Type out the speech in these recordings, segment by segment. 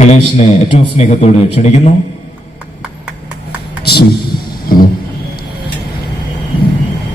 കലേഷിനെ ഏറ്റവും സ്നേഹത്തോടെ ക്ഷണിക്കുന്നു.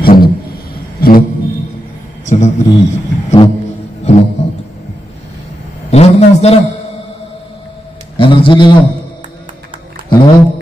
Hello. Hello. Hello. Hello. Hello. എല്ലാവർക്കും നമസ്കാരം. എനർജി ഇല്ലല്ലോ. ഹലോ.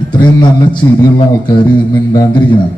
ഇത്രയും നല്ല ചിരിയുള്ള ആൾക്കാർ മിണ്ടാണ്ടിരിക്കണ.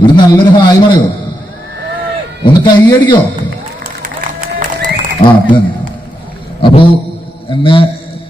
ഒരു നല്ലൊരു ഹായ് പറയോ? ഒന്ന് കൈയടിക്കോ? ആ അപ്പോ എന്നെ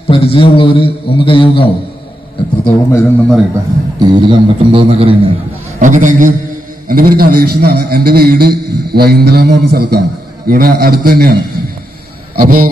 പരിചയമുള്ളവർ ഒന്ന് കൈ നോക്കാവോ എത്രത്തോളം പേരുണ്ടെന്ന് അറിയട്ടെ ടി വിയിൽ കണ്ടിട്ടുണ്ടോ എന്നൊക്കെ അറിയണേ. ഓക്കെ താങ്ക് യു എന്റെ പേര് കലേഷ് എന്നാണ്. എന്റെ വീട് വൈന്തല എന്ന് പറഞ്ഞ സ്ഥലത്താണ്. ഇവിടെ അടുത്ത് തന്നെയാണ്. അപ്പോൾ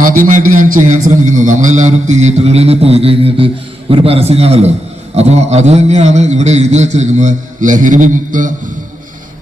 ആദ്യമായിട്ട് ഞാൻ ചെയ്യാൻ ശ്രമിക്കുന്നത് നമ്മളെല്ലാവരും തിയേറ്ററുകളിൽ പോയി കഴിഞ്ഞിട്ട് ഒരു പരസ്യം കാണല്ലോ അപ്പോൾ അത് തന്നെയാണ് ഇവിടെ എഴുതി വെച്ചിരിക്കുന്നത് ലഹരി വിമുക്ത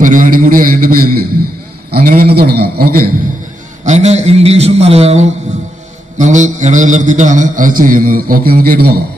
പരിപാടി കൂടി അതിന്റെ പേരിൽ അങ്ങനെ തന്നെ തുടങ്ങാം. ഓക്കെ അതിന്റെ ഇംഗ്ലീഷും മലയാളവും നമ്മൾ ഇടകലർത്തിയിട്ടാണ് അത് ചെയ്യുന്നത്. ഓക്കെ നമുക്ക് കേട്ട് നോക്കാം.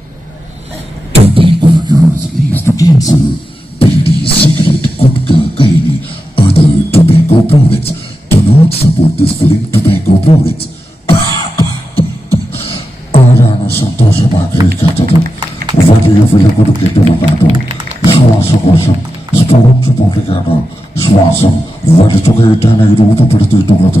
ശ്വാസം വലിച്ചു കയറ്റാനായി രൂപപ്പെടുത്തിയിട്ടുള്ളത്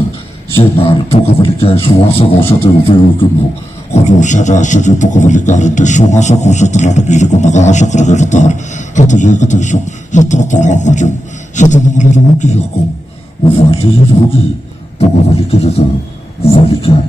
എന്നാൽ പുകവലിക്കായി ശ്വാസകോശത്തെ ഉപയോഗിക്കുന്നു. ഒരു ശരാശരി പുകവലിക്കാരന്റെ ശ്വാസകോശത്തിൽ അടങ്ങിയിരിക്കുന്ന കാശക്കര എടുത്താൽ അത് ഏകദേശം എത്രത്തോളം വരും? ഇത് നിങ്ങളെ രോഗിയാക്കും. വലിയ രോഗി പുകവലിക്കരുത്. വലിക്കാൻ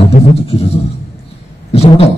അനുവദിക്കരുത്. ഇഷ്ടപ്പെട്ടോ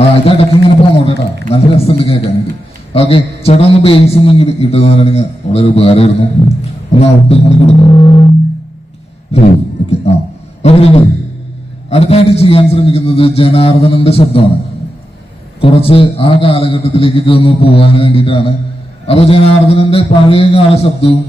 ആ ഇത് ഇടയ്ക്ക് ഇങ്ങനെ പോകണം കേട്ടോ. നല്ല രസമുണ്ട് കേൾക്കാനായിട്ട് ഓക്കെ ചേട്ടാ ഒന്ന് ബേസും ഒന്നും ഇട്ടതാണെങ്കിൽ വളരെ ഉപകാരമായിരുന്നു. ഒന്ന് ഔട്ട് കൂടി അടുത്തായിട്ട് ചെയ്യാൻ ശ്രമിക്കുന്നത് ജനാർദ്ദനന്റെ ശബ്ദമാണ്. കുറച്ച് ആ കാലഘട്ടത്തിലേക്കൊക്കെ ഒന്ന് പോകാൻ വേണ്ടിയിട്ടാണ്. അപ്പൊ ജനാർദ്ദനന്റെ പഴയ കാല ശബ്ദവും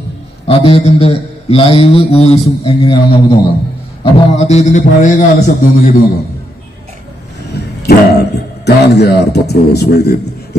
അദ്ദേഹത്തിന്റെ ലൈവ് വോയിസും എങ്ങനെയാണെന്ന് നമുക്ക് നോക്കാം. അപ്പൊ അദ്ദേഹത്തിന്റെ പഴയ കാല ശബ്ദം ഒന്ന് കേട്ട് നോക്കാം.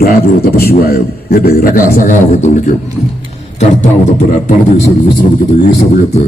രാജു തപസ്വായും എന്റെ രകാസകാവെന്ന് വിളിക്കും കർത്താവ് തപ്പുരാൻ പരദേശത്തിൽ വിശ്രമിക്കുന്ന ഈ സമയത്ത്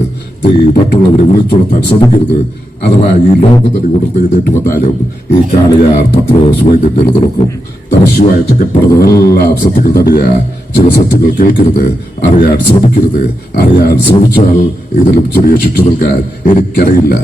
നീ മറ്റുള്ളവരെ വിളിച്ചുണർത്താൻ ശ്രമിക്കരുത്. അഥവാ ഈ ലോകത്തിന് ഉണർന്ന് എഴുന്നേറ്റ് വന്നാലും ഈ കാളിയാർ പത്രോസ് വൈദ്യൻ തുറക്കും. തമശിവായ ചക്കൻ പറഞ്ഞതെല്ലാം സത്യങ്ങൾ തന്നെയാ. ചില സത്യങ്ങൾ കേൾക്കരുത് അറിയാൻ ശ്രമിക്കരുത്. അറിയാൻ ശ്രമിച്ചാൽ ഇതിലും ചെറിയ ശിക്ഷ നൽകാൻ എനിക്കറിയില്ല.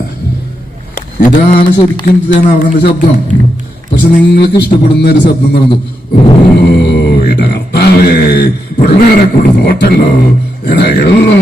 ഇതാണ് ശരിക്കും ജനാർദ്ദന്റെ ശബ്ദം. പക്ഷെ നിങ്ങൾക്ക് ഇഷ്ടപ്പെടുന്ന ഒരു ശബ്ദം എന്ന് എന്റെ കർത്താവേ പിള്ളേരെ കൊണ്ട് തോട്ടല്ലോ എടാ എള്ളോ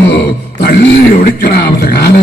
തല്ലി ഒടിക്കണ അവന്റെ കാൽ.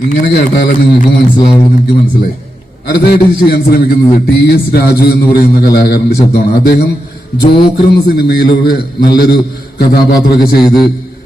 ഇങ്ങനെ കേട്ടാലേ നിങ്ങൾക്ക് മനസ്സിലാവുള്ളൂ എനിക്ക് മനസ്സിലായി. അടുത്തായിട്ട് ചെയ്യാൻ ശ്രമിക്കുന്നത് ടി എസ് രാജു എന്ന് പറയുന്ന കലാകാരന്റെ ശബ്ദമാണ്. അദ്ദേഹം ജോക്കർ എന്ന സിനിമയിലൂടെ നല്ലൊരു കഥാപാത്രമൊക്കെ ചെയ്ത്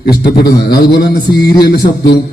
ഇഷ്ടപ്പെടുന്നത്. അതുപോലെ തന്നെ സീരിയലിലെ ശബ്ദവും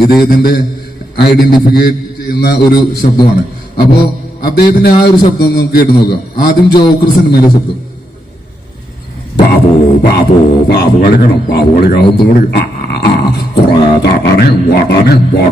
ഇദ്ദേഹത്തിന്റെ ഐഡന്റിഫിക്കേറ്റ് ചെയ്യുന്ന ഒരു ശബ്ദമാണ്. അപ്പോ അദ്ദേഹത്തിന്റെ ആ ഒരു ശബ്ദം നമുക്ക് കേട്ട് നോക്കാം. ആദ്യം ജോക്കർ സിനിമയിലെ ശബ്ദം. ബാബു ബാബു ബാബു കളിക്കണം. ബാബു കളിക്കണം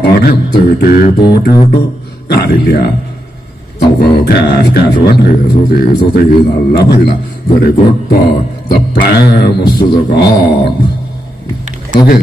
കുറെ തീറ്റി പോറ്റിയിട്ട് കാര്യമില്ല. നമുക്ക് ക്യാഷ് ക്യാഷ് വേണ്ടേ? സുതി സുതി നല്ല മരുന്ന very good the plan the gone okay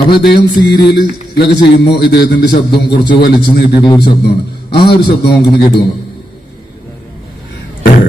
അപ്പൊ ഇദ്ദേഹം സീരിയലിലൊക്കെ ചെയ്യുമ്പോൾ ഇദ്ദേഹത്തിന്റെ ശബ്ദം കുറച്ച് വലിച്ചു നീട്ടിയിട്ടുള്ള ഒരു ശബ്ദമാണ്. ആ ഒരു ശബ്ദം നമുക്കൊന്ന് കേട്ടു നോക്കാം.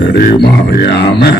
എടി മറിയാമേ.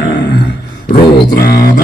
രുദ്രാന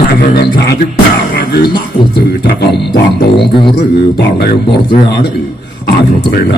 കഴകൻ ചാടി പിറകുന്ന കുത്തിയിട്ട കമ്പണ്ടവും കീറി പള്ളയും പുറത്ത് ആടി ആശുപത്രിയില്ല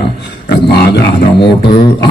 എന്നാ ഞാനങ്ങോട്ട് ആ.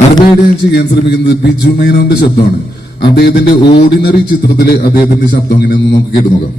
അടുത്തതായിട്ട് ഞാൻ ചെയ്യാൻ ശ്രമിക്കുന്നത് ബിജു മേനോന്റെ ശബ്ദമാണ്. അദ്ദേഹത്തിന്റെ ഓർഡിനറി ചിത്രത്തിലെ അദ്ദേഹത്തിന്റെ ശബ്ദം എങ്ങനെയെന്ന് നമുക്ക് കേട്ടു നോക്കാം.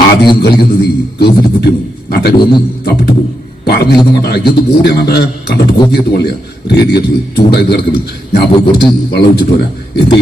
ആദ്യം കളിക്കുന്നത് ഈ കേസിന് കുട്ടികളും നാട്ടിൽ വന്ന് തപ്പിട്ട് പോകും. പറഞ്ഞില്ലെന്ന് മട്ടാ എന്ത് മൂടിയാണ് എന്റെ കണ്ടിട്ട് കോക്കിയിട്ട് പോലെയാ റേഡിയേറ്റർ ചൂടായിട്ട് കിടക്കുന്നത് ഞാൻ പോയി കുറച്ച് വെള്ളം വെച്ചിട്ട് വരാം. എന്തേ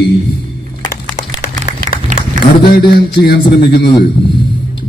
അടുത്തതായിട്ട് ഞാൻ ചെയ്യാൻ ശ്രമിക്കുന്നത്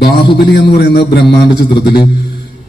ബാഹുബലി എന്ന് പറയുന്ന ബ്രഹ്മാണ്ട ചിത്രത്തിൽ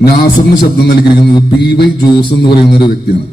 നാസറിന് ശബ്ദം നൽകിയിരിക്കുന്നത് പി വൈ ജോസ് എന്ന് പറയുന്ന ഒരു വ്യക്തിയാണ്.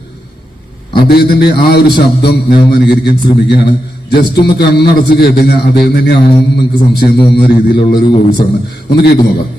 അദ്ദേഹത്തിന്റെ ആ ഒരു ശബ്ദം ഞാൻ ഒന്ന് അനുകരിക്കാൻ ശ്രമിക്കുകയാണ്. ജസ്റ്റ് ഒന്ന് കണ്ണടച്ച് കേട്ട് കഴിഞ്ഞാൽ അദ്ദേഹം തന്നെയാണോ എന്ന് നിങ്ങൾക്ക് സംശയം തോന്നുന്ന രീതിയിലുള്ള ഒരു വോയിസ് ആണ് ഒന്ന് കേട്ടു നോക്കാം.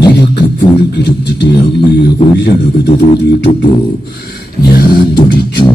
നിനക്കെപ്പോഴെങ്കിലും നിന്റെ അമ്മയെ കൊല്ലണമെന്ന് തോന്നിയിട്ടുണ്ടോ? ഞാൻ തുടിച്ചു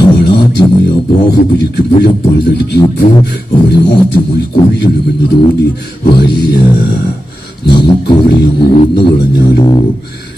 അവൾ ആദ്യമായി ആ ബാഹുബലിക്ക് വിളപ്പാൽ നൽകിയപ്പോൾ അവളെ ആദ്യമായി കൊല്ലണമെന്ന് തോന്നി. വല്ല നമുക്കവിടെ അങ്ങ് ഒന്നു കളഞ്ഞാലോ?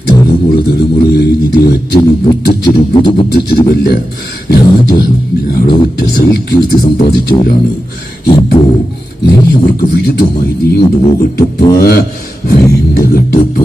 തലമുറ തലമുറയായി നിന്റെ അച്ഛനും മുത്തച്ഛനും മുതുമുത്തച്ഛനുമല്ല രാജ അളവറ്റ സൽകീർത്തി സമ്പാദിച്ചവരാണ്. ഇപ്പോ നീ അവർക്ക് വിരുദ്ധമായി നീ പോകട്ടപ്പ വേണ്ട കെട്ടപ്പ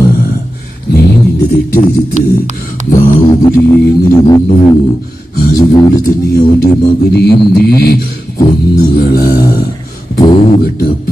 നീ നിന്റെ തെറ്റെഴുത്ത് ബാഹുബലിയെ എങ്ങനെ കൊന്നുവോ അതുപോലെ തന്നെ അവന്റെ മകനെയും നീ കൊന്നുകള. പോകട്ടപ്പ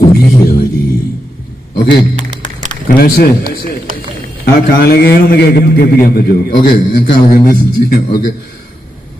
കൊല്ലവനെ ഓക്കെ. കലേഷ് ആ കാലകേനൊന്ന് കേൾക്ക കേൾപ്പിക്കാൻ പറ്റുമോ? ഓക്കെ ഞാൻ കാലകേണ്ട ചെയ്യാം. ഓക്കെ.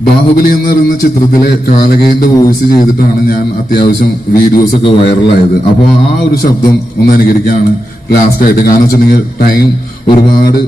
ബാഹുബലി എന്ന് പറയുന്ന ചിത്രത്തിലെ കാലകേന്റെ വോയിസ് ചെയ്തിട്ടാണ് ഞാൻ അത്യാവശ്യം വീഡിയോസ് ഒക്കെ വൈറലായത് അപ്പോൾ ആ ഒരു ശബ്ദം ഒന്ന് അനുകരിക്കാണ്. ലാസ്റ്റ് ആയിട്ട്. കാരണം വെച്ചിട്ടുണ്ടെങ്കിൽ ടൈം ഒരുപാട്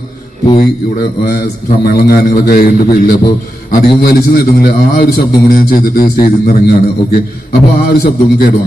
പോയി. ഇവിടെ സമ്മേളനം കാര്യങ്ങളൊക്കെ കഴിഞ്ഞിട്ട് പേരില്ല അപ്പോൾ അധികം വലിച്ചു നീട്ടുന്നില്ല. ആ ഒരു ശബ്ദം കൂടി ഞാൻ ചെയ്തിട്ട് സ്റ്റേജിൽ നിന്ന് ഇറങ്ങാണ്. ഓക്കെ അപ്പോൾ ആ ഒരു ശബ്ദം ഒന്ന് കേട്ടു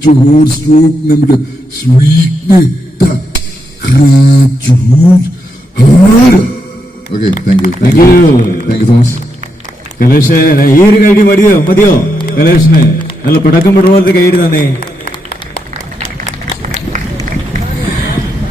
Chohor Stroke, Namida, Sweetne, Ta, Krachur, Hara. Okay thank you Thank you. Thank you so much Kalesh ഈ ഒരു കൈഡി മതിയോ മതിയോ കലേഷിന് നല്ല പിടക്കം വിടുന്ന പോലത്തെ കൈഡി തന്നെ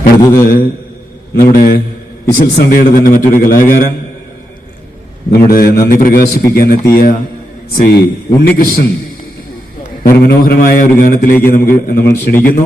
അടുത്തത് നമ്മുടെ ഇശൽ സൺഡേയുടെ തന്നെ മറ്റൊരു കലാകാരൻ നമ്മുടെ നന്ദി പ്രകാശിപ്പിക്കാൻ എത്തിയ ശ്രീ ഉണ്ണികൃഷ്ണൻ. ഒരു മനോഹരമായ ഒരു ഗാനത്തിലേക്ക് നമുക്ക് നമ്മൾ ക്ഷണിക്കുന്നു.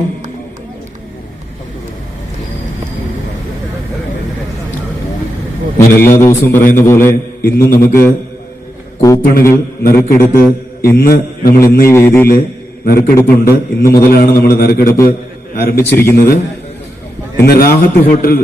ഞാൻ എല്ലാ ദിവസവും പറയുന്ന പോലെ ഇന്ന് നമുക്ക് കൂപ്പണുകൾ നറുക്കെടുത്ത് ഇന്ന് നമ്മൾ ഇന്ന് ഈ വേദിയിൽ നറുക്കെടുപ്പുണ്ട്. ഇന്ന് മുതലാണ് നമ്മൾ നറുക്കെടുപ്പ് ആരംഭിച്ചിരിക്കുന്നത്. ഇന്ന് റാഹത്ത് ഹോട്ടൽ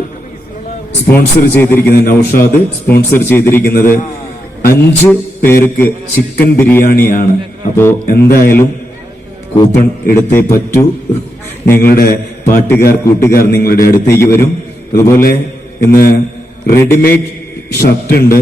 സ്പോൺസർ ചെയ്തിരിക്കുന്നത് നൌഷാദ്. സ്പോൺസർ ചെയ്തിരിക്കുന്നത് അഞ്ച് പേർക്ക് ചിക്കൻ ബിരിയാണിയാണ്. അപ്പോ എന്തായാലും കൂപ്പൺ എടുത്തേ പറ്റൂ. ഞങ്ങളുടെ പാട്ടുകാർ കൂട്ടുകാർ നിങ്ങളുടെ അടുത്തേക്ക് വരും. അതുപോലെ ഇന്ന് റെഡിമെയ്ഡ് ഷർട്ട് ഉണ്ട്.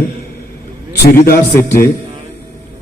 ചുരിദാർ സെറ്റ്.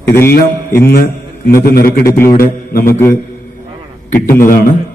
ഇതെല്ലാം ഇന്ന് ഇന്നത്തെ നറുക്കെടുപ്പിലൂടെ നമുക്ക് കിട്ടുന്നതാണ്.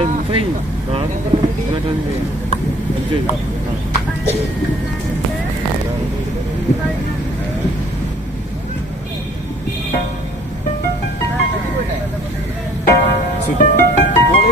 ഇവിടെ ഇൻഫ്ലൈ എൻജോയ്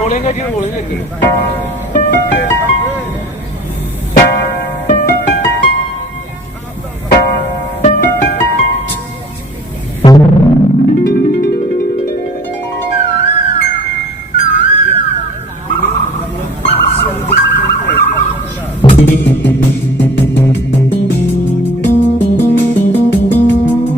വോളിയം കാട്ടിയാണ് വോളിയം കാട്ടിയത്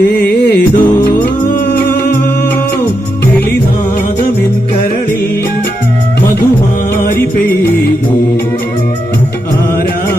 ഏതോ കിളിനാദമെൻ കരളിൽ മധുമാരി പെയ്തു. ആരാഗമാധുരി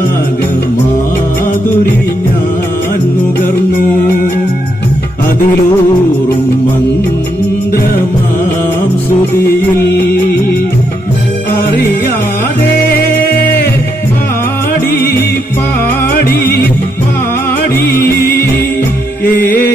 ഞാൻ നുകർന്നു. അതിലൂറും മന്ത്രമാം സുതിയിൽ അറിയാതെ പാടി പാടി പാടി. ഏതോ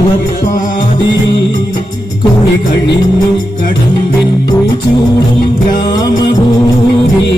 ഉത്സവപ്പാതിരി കുറി കഴിഞ്ഞു കടമ്പിൻ പൂച്ചൂടും ഗ്രാമഭൂമി.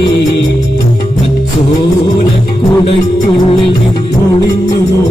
പച്ചോലക്കുടയ്ക്കുള്ളിൽ പൊളിഞ്ഞു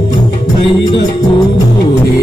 പൈതപ്പൂപോലെ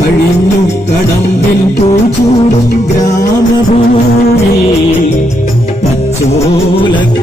കഴിഞ്ഞു കടമ്പിൻ പൂച്ചൂടും ഗ്രാമഭൂമി.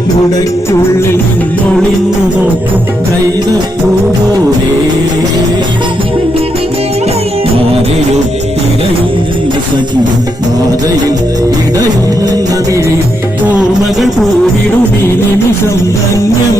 പച്ചോലക്കുടയ്ക്കുള്ളിൽ ഒളിഞ്ഞു നോക്കും കൈതപ്പൂപോലെ ആരെയോ ഇടയും സഖിയും പാതയിൽ ഇടയുന്ന വിഴി ഓർമ്മകൾ പൂവിടുമി നിമിഷം ധന്യം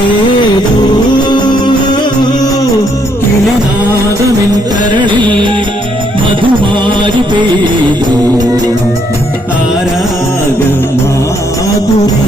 ഏതോ കിളിനാഥമിൻ കരളിൽ മധുമാരി പെയ്തു.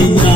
ആരാഗമാതുരി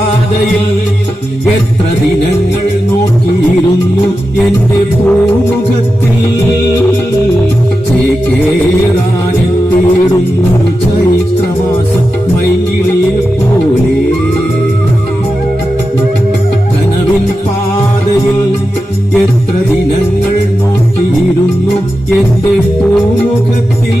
എന്റെ പൂമുഖത്തിൽ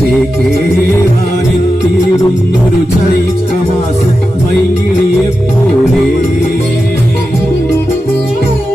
ചേക്കേറാനെത്തിയിടുന്നൊരു ചൈത്രമാസ വൈകിളിയെ പോലെ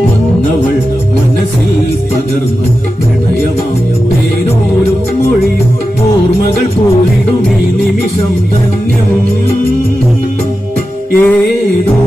വന്നവൾ മനസ്സിൽ പകർന്നു പ്രണയമാം. പേരോരും മൊഴിയും ഓർമ്മകൾ പോലിടും ഈ നിമിഷം ധന്യം. ഏതോ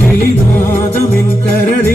കിളിനാഥമിൻ കരളിൽ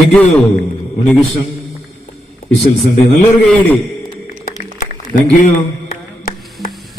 താങ്ക് യു ഉണ്ണികൃഷ്ണൻ. വിശ്വൽസിന്റെ നല്ലൊരു കൈയടി. താങ്ക് യു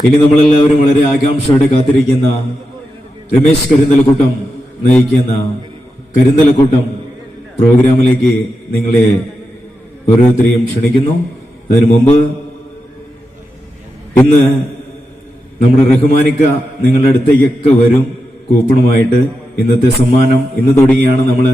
ഇനി നമ്മളെല്ലാവരും വളരെ ആകാംക്ഷയോടെ കാത്തിരിക്കുന്ന രമേശ് കരിന്തലക്കൂട്ടം നയിക്കുന്ന കരിന്തലക്കൂട്ടം പ്രോഗ്രാമിലേക്ക് നിങ്ങളെ ഓരോരുത്തരെയും ക്ഷണിക്കുന്നു. അതിനു മുമ്പ് ഇന്ന് നമ്മുടെ റഹ്മാനിക്ക നിങ്ങളുടെ അടുത്തേക്കൊക്കെ വരും. കൂപ്പണുമായിട്ട് ഇന്നത്തെ സമ്മാനം ഇന്ന് തുടങ്ങിയാണ് നമ്മൾ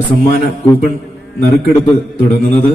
സമ്മാന കൂപ്പൺ നറുക്കെടുപ്പ് തുടങ്ങുന്നത്.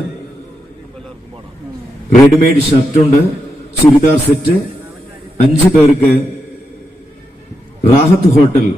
റെഡിമെയ്ഡ് ഷർട്ടുണ്ട് ചുരിദാർ സെറ്റ് അഞ്ചു പേർക്ക് റാഹത്ത് ഹോട്ടൽ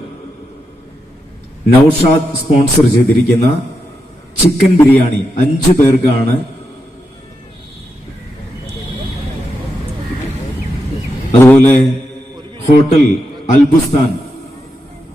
നൌഷാദ് സ്പോൺസർ ചെയ്തിരിക്കുന്ന ചിക്കൻ ബിരിയാണി അഞ്ചു പേർക്കാണ്. അതുപോലെ ഹോട്ടൽ അൽബുസ്ഥാൻ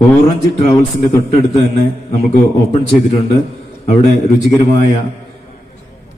ഓറഞ്ച് ട്രാവൽസിന്റെ തൊട്ടടുത്ത് തന്നെ നമുക്ക് ഓപ്പൺ ചെയ്തിട്ടുണ്ട്. അവിടെ രുചികരമായ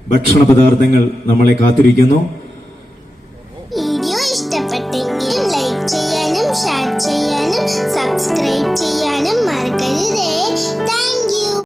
ഭക്ഷണ പദാർത്ഥങ്ങൾ നമ്മളെ കാത്തിരിക്കുന്നു.